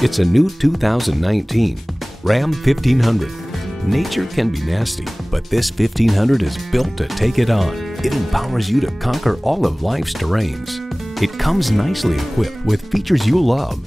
It's a new 2019 Ram 1500. Nature can be nasty, but this 1500 is built to take it on. It empowers you to conquer all of life's terrains. It comes nicely equipped with features you love.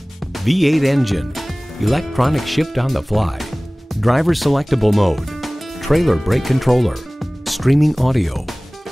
V8 engine, electronic shift on the fly, driver selectable mode, trailer brake controller, streaming audio,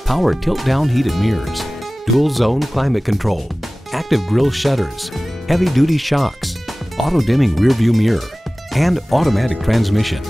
power tilt-down heated mirrors, dual zone climate control, active grille shutters, heavy-duty shocks, auto-dimming rearview mirror, and automatic transmission.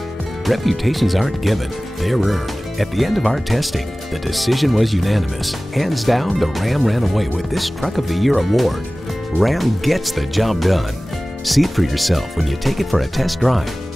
Reputations aren't given, they're earned. At the end of our testing, the decision was unanimous. Hands down, the Ram ran away with this Truck of the Year award. Ram gets the job done. See it for yourself when you take it for a test drive.